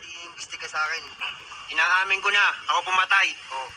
iimbestiga sa akin. Inaamin ko na, ako pumatay. Oh.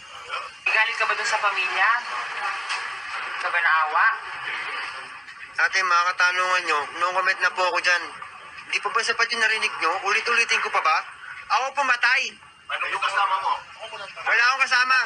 Galit ka ba dun sa pamilya? Ka ba naawa? Ate, mga katanungan nyo, noong comment na po ako dyan, hindi pa ba sapat yung narinig nyo? Ulit-ulitin ko pa ba? Ako pumatay. Ano yung kasama mo? Wala akong kasama.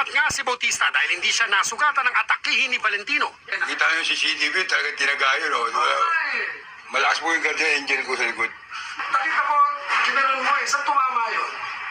Nagpapasalamat nga si Bautista dahil hindi siya nasugatan ng atakihin ni Valentino. Kita nyo si CCTV, talagang tinagayo, no? Malakas po yung guardian angel ko sa likod. Nakita ko, ginanon mo eh. Saan tumama yun?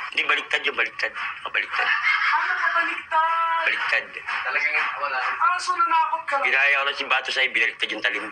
Hindi, baliktad yung baliktad. O, baliktad. Ah, nakabaliktad. Baliktad. Talagang wala. Ah, so nanakot ka lang. Ginaya ko na si Bato sa'yo, binaliktad yung talim.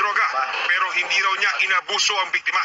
droga pero hindi raw niya inabuso ang biktima.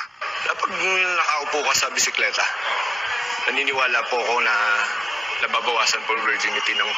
Kapag nakaupo ka sa bisikleta, naniniwala po ako na nababawasan po ang virginity ng,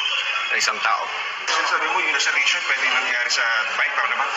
ng isang tao. Sinasabi mo yung nasa nation pwede nangyari sa bike pa naman.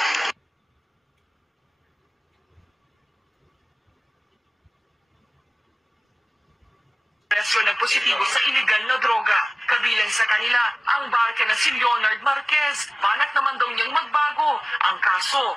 Relasyon ng positibo sa iligal na droga. Kabilang sa kanila, ang barka na si Leonard Marquez. Banak naman daw niyang magbago. Ang kaso,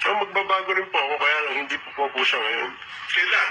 So magbabago rin po ako kaya lang hindi po po po siya ngayon. Kailan?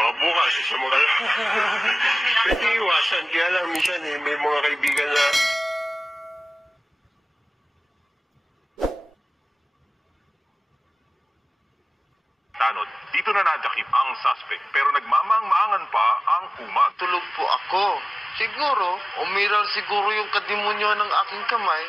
Baka bukas sa mga Pwede iwasan kaya lang minsan eh, may mga kaibigan na Tanod, dito na nadakip ang suspect pero nagmamaang-maangan pa ang umag. Tulog po ako. Siguro, umiral siguro yung kadimonyo ng aking kamay.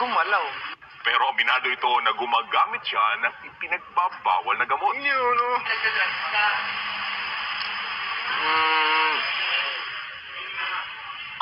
Gumalaw. Pero aminado ito na gumagamit siya ng ipinagbabawal na gamot. yun, no? Hmm,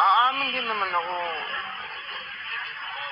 aamin din naman ako.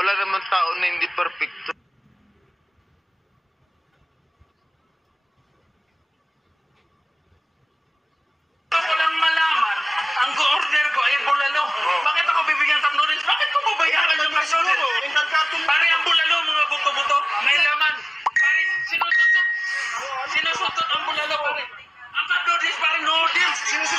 Wala naman tao na hindi perfecto.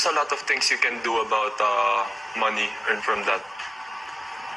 There's a lot of things you can do about uh, money earned from that.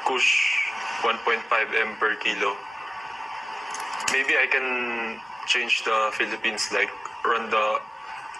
Kush, 1.5 M per kilo. Maybe I can change the Philippines, like run the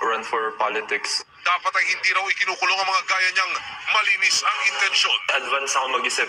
run for politics. Dapat ay hindi raw ikinukulong ang mga gaya niyang malinis ang intensyon. Advance ako mag-isip.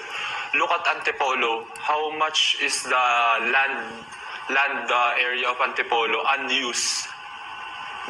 Look at Antipolo. How much is the land land uh, area of Antipolo unused?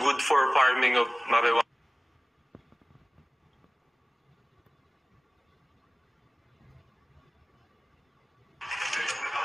Good for farming of marijuana.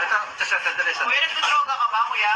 Ito, sandali, Kuya, nagdodroga ka ba, kuya?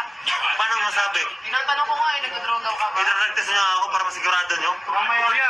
Paano masabi? Tinatanong ko nga, eh, Idaragtas niyo ako para masigurado niyo. Kuya,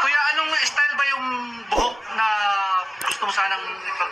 Kuya, anong style ba yung buhok na gusto mo sanang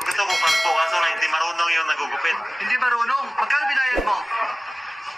Gusto ko kalpo, kaso na hindi marunong yung nagugupit. Hindi marunong? Magkano binayad mo?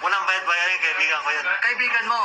Walang bayad-bayad yung kaibigan ko yan. Kaibigan mo?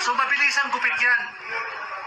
So mabilis ang gupit yan?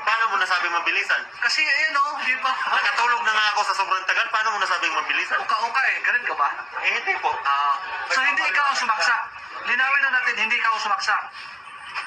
Paano mo nasabi mabilisan? Kasi ayan o, di ba? Nakatulog na nga ako sa sobrang tagal, paano mo nasabing mabilisan? Uka-uka eh, ganun ka ba? Eh, hindi po. Ah, so hindi ikaw ang sumaksak? Linawin na natin, hindi ang sumaksak.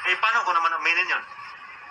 Eh, paano ko naman aminin yun?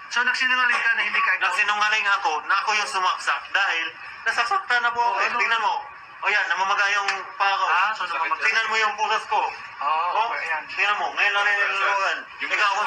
So nagsinungaling ka na hindi ka ikaw? Nagsinungaling ako na ako yung sumaksak dahil nasasaktan na po ako. eh. Tingnan mo. O yan, namamaga yung pa ako. Ah, so namamaga. Tingnan mo yung putas ko. Oo, oh, ayan. Tingnan mo, ngayon lang nilulugan. Ikaw ko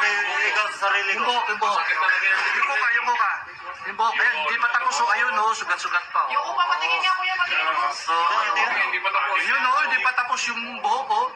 ikaw sa sarili ko. Yung buhok, yung buhok. Yung buhok, yung buhok. Yung buhok, ayan, hindi pa tapos. So, ayun, oh, sugat-sugat pa. Yung upa, patingin niya, kuya, patingin mo. So, hindi pa tapos. Yun, oh, hindi pa tapos yung buhok, oh.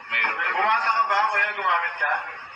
Bumata ka ba? Kaya gumamit ka?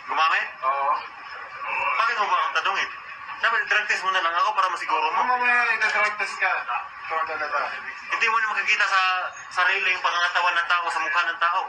Gumamit? Oo. Bakit mo ba ang tanongin? Dapat drug test mo na lang ako para masiguro mo. mamaya nagka-drug test ka? Hindi mo na makikita sa sarili yung pangangatawan ng tao sa mukha ng tao.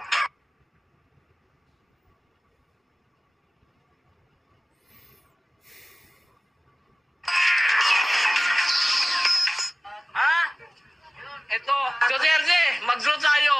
Ito, Duterte, mag-draw tayo.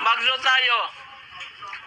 Mag-draw tayo.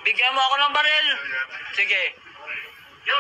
Bigyan mo ako ng baril. Sige.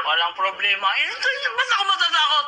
Walang problema. Eh, ba't ako matatakot?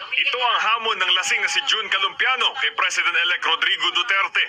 Ito ang hamon ng lasing na si June Calumpiano kay President-elect Rodrigo Duterte.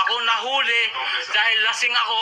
Ako nahuli dahil lasing ako.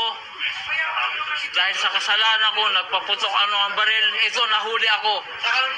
Dahil sa kasalanan ko, nagpaputok ano ang baril. Ito, nahuli ako.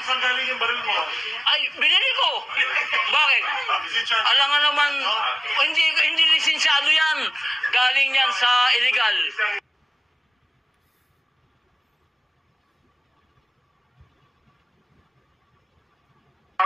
Saan galing yung baril mo? Ay, binili ko. Bakit? Alam nga naman, hindi, hindi lisensyado yan. Galing yan sa illegal.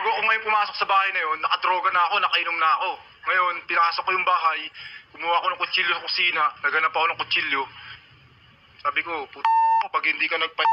Bago ako ngayon pumasok sa bahay na yun, nakadroga na ako, nakainom na ako. Ngayon, pinasok ko yung bahay, kumuha ko ng kutsilyo sa kusina, naganap ako ng kutsilyo. Sabi ko, puto pag hindi ka nagpa...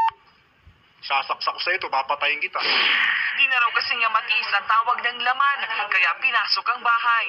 Sasaksak ko sa ito, papatayin kita. Di na raw kasi niya matiis ang tawag ng laman, kaya pinasok ang bahay.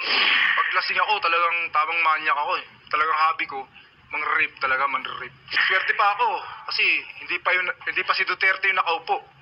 Pag lasing ako, talagang tamang manyak ako eh. Talagang hobby ko, mang-rape talaga, man-rape. Swerte pa ako, kasi hindi pa, yun, hindi pa si Duterte yung nakaupo.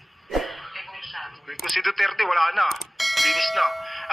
Kung si Duterte, wala na. Linis na.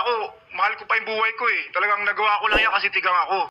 Ako, mahal ko pa yung buhay ko eh. Talagang nagawa ko lang yan kasi tigang ako.